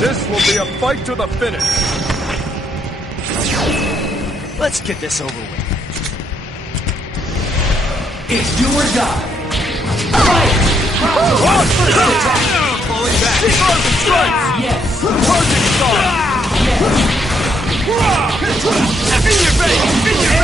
This will be a fight to the finish. Let's get this over with. It's do or die. Falling back. Keep on the strikes. Yes. Charging star. In your face. In your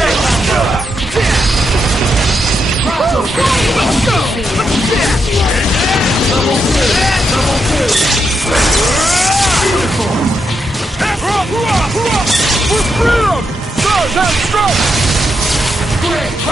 face.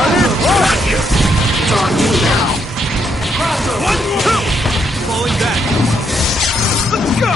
It's on you now! One, two! Falling back. Let's go!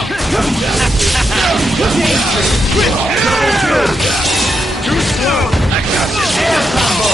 Too slow! I got this! Air combo!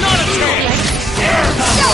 Not a chance! Air combo!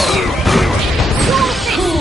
Double two.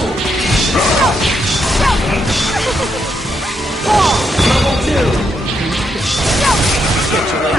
Air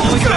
Falling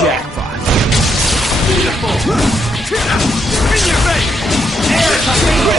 Jackpot. In your face! Air combo.